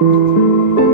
Música